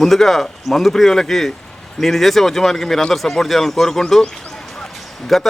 ముందుగా మందు ప్రియులకి నేను చేసే ఉద్యమానికి మీరు అందరూ సపోర్ట్ చేయాలని కోరుకుంటూ గత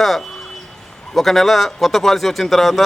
ఒక నెల కొత్త పాలసీ వచ్చిన తర్వాత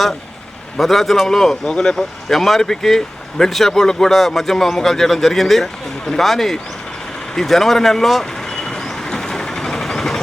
భద్రాచలంలో ఎంఆర్పికి బెల్ట్ షాప్ వాళ్ళకి కూడా మద్యం అమ్మకాలు చేయడం జరిగింది. కానీ ఈ జనవరి నెలలో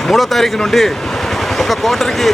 మూడో తారీఖు నుండి ఒక కోటర్కి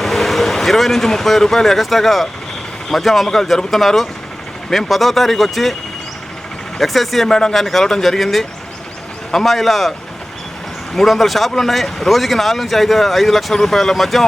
ఇరవై నుంచి ముప్పై రూపాయలు ఎక్స్ట్రాగా మద్యం అమ్మకాలు జరుపుతున్నారు. మేము పదవ తారీఖు వచ్చి ఎక్స్ఎస్సీఏ మేడం గారిని కలవడం జరిగింది. అమ్మ ఇలా మూడు వందల షాపులు ఉన్నాయి రోజుకి నాలుగు నుంచి ఐదు ఐదు లక్షల రూపాయల మద్యం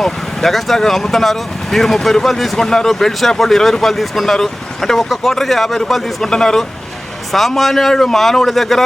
ఎక్స్ట్రాగా అమ్ముతున్నారు. మీరు ముప్పై రూపాయలు తీసుకుంటున్నారు. బెల్ట్ షాప్ వాళ్ళు ఇరవై రూపాయలు తీసుకుంటున్నారు. అంటే ఒక్క కోటర్కి యాభై రూపాయలు తీసుకుంటున్నారు. సామాన్యుడు మానవుడి దగ్గర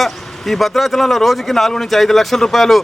ఈ భద్రాచలంలో రోజుకి నాలుగు నుంచి ఐదు లక్షల రూపాయలు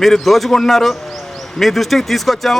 మీరు దోచుకుంటున్నారు. మీ దృష్టికి తీసుకొచ్చాం.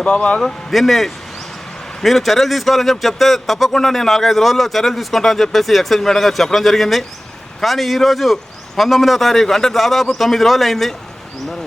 దీన్ని మీరు చర్యలు తీసుకోవాలని చెప్పి చెప్తే తప్పకుండా నేను నాలుగైదు రోజుల్లో చర్యలు తీసుకుంటానని చెప్పేసి ఎక్సైజ్ మేడం గారు చెప్పడం జరిగింది. కానీ ఈరోజు పంతొమ్మిదవ తారీఖు అంటే దాదాపు తొమ్మిది రోజులు అయింది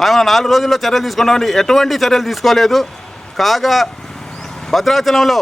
ఆమె నాలుగు రోజుల్లో చర్యలు తీసుకున్నామని ఎటువంటి చర్యలు తీసుకోలేదు. కాగా భద్రాచలంలో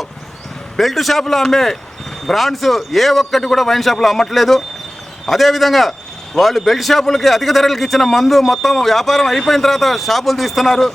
బెల్ట్ షాపులో అమ్మే బ్రాండ్స్ ఏ ఒక్కటి కూడా వైన్ షాపులో అమ్మట్లేదు. అదేవిధంగా వాళ్ళు బెల్ట్ షాపులకి అధిక ధరలకు ఇచ్చిన మందు మొత్తం వ్యాపారం అయిపోయిన తర్వాత షాపులు తీస్తున్నారు.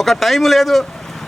ఒక టైం లేదు.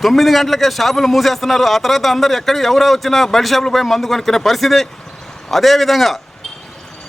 తొమ్మిది గంటలకే షాపులు మూసేస్తున్నారు. ఆ తర్వాత అందరు ఎక్కడ ఎవరో వచ్చినా బెల్ట్ షాపులు పోయి మందు కొనుక్కునే పరిస్థితి. అదేవిధంగా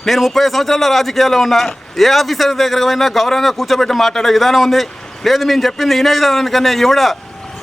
నేను ముప్పై సంవత్సరాల రాజకీయాల్లో ఉన్నా ఏ ఆఫీసర్ దగ్గర పోయినా గౌరవంగా కూర్చోబెట్టి మాట్లాడే విధానం ఉంది. లేదు మేము చెప్పింది ఈయన విధానానికనే ఈవిడ.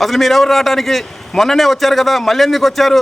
అసలు మీరు ఎవరు రావడానికి మొన్ననే వచ్చారు కదా మళ్ళీ ఎందుకు వచ్చారు?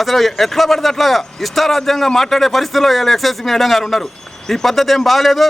అసలు ఎట్లా పడితే అట్లా ఇష్టారాజ్యంగా మాట్లాడే పరిస్థితిలో వీళ్ళు ఎక్సైజ్ మేడం గారు ఉన్నారు. ఈ పద్ధతి ఏం బాగాలేదు.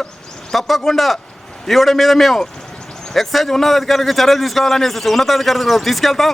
తప్పకుండా ఈవిడ మీద మేము ఎక్సైజ్ ఉన్నతాధికారికి చర్యలు తీసుకోవాలని ఉన్నతాధికారికి తీసుకెళ్తాం.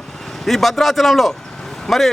ఈ భద్రాచలంలో మరి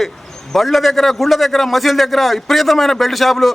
బళ్ళ దగ్గర గుళ్ళ దగ్గర మసీల దగ్గర విపరీతమైన బెల్ట్ షాపులు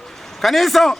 కనీసం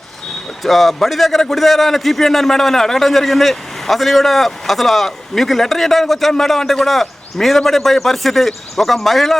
బడి దగ్గర గుడి దగ్గర ఆయన తీపియండి అని మేడం అని అడగడం జరిగింది. అసలు ఈవిడ అసలు మీకు లెటర్ ఇవ్వడానికి వచ్చాను మేడం అంటే కూడా మీద పడిపోయే పరిస్థితి. ఒక మహిళ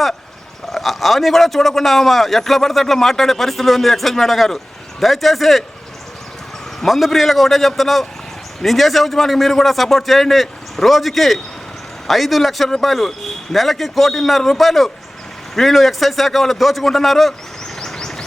ఆ- అవన్నీ కూడా చూడకుండా ఆమె ఎట్లా పడితే అట్లా మాట్లాడే పరిస్థితి ఉంది ఎక్సైజ్ మేడం గారు. దయచేసి మందు ప్రియులకు ఒకటే చెప్తున్నావు. నేను చేసే ఉద్యమానికి మీరు కూడా సపోర్ట్ చేయండి. రోజుకి ఐదు లక్షల రూపాయలు నెలకి కోటిన్నర రూపాయలు వీళ్ళు ఎక్సైజ్ శాఖ వాళ్ళు దోచుకుంటున్నారు.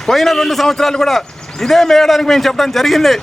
పోయిన రెండు సంవత్సరాలు కూడా ఇదే మేయడానికి మేము చెప్పడం జరిగింది.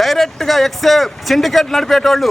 డైరెక్ట్గా ఎక్సే సిండికేట్ నడిపేటోళ్ళు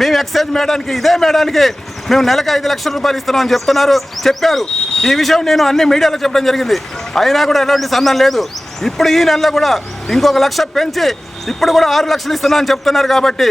మేము ఎక్సైజ్ మేయడానికి ఇదే మేయడానికి మేము నెలకు ఐదు లక్షల రూపాయలు ఇస్తున్నామని చెప్తున్నారు చెప్పారు. ఈ విషయం నేను అన్ని మీడియాలో చెప్పడం జరిగింది. అయినా కూడా ఎలాంటి సందం లేదు. ఇప్పుడు ఈ నెలలో కూడా ఇంకొక లక్ష పెంచి ఇప్పుడు కూడా ఆరు లక్షలు ఇస్తున్నామని చెప్తున్నారు కాబట్టి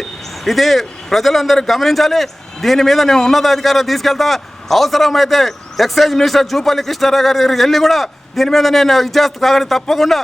ఇది ప్రజలందరూ గమనించాలి. దీని మీద నేను ఉన్నతాధికారులు తీసుకెళ్తా. అవసరమైతే ఎక్సైజ్ మినిస్టర్ జూపల్లి కృష్ణారావు గారి దగ్గరికి వెళ్ళి కూడా దీని మీద నేను ఇచ్చేస్తా. కాబట్టి తప్పకుండా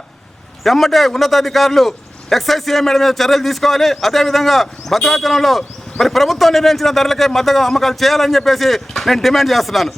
ఎమ్మటే ఉన్నతాధికారులు ఎక్సైజ్ సీఎం మేడం మీద చర్యలు తీసుకోవాలి. అదేవిధంగా భద్రాచలంలో మరి ప్రభుత్వం నిర్ణయించిన ధరలకే మద్దతు అమ్మకాలు చేయాలని చెప్పేసి నేను డిమాండ్ చేస్తున్నాను.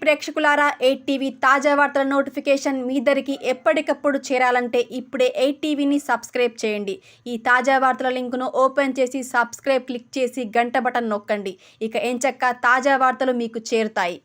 ప్రేక్షకులారా ఎయిట్ టీవీ తాజా వార్తల నోటిఫికేషన్ మీ దరికి ఎప్పటికప్పుడు చేరాలంటే ఇప్పుడే ఎయిట్ టీవీని సబ్స్క్రైబ్ చేయండి. ఈ తాజా వార్తల లింకును ఓపెన్ చేసి సబ్స్క్రైబ్ క్లిక్ చేసి గంట బటన్ నొక్కండి. ఇక ఎంచక్క తాజా వార్తలు మీకు చేరుతాయి.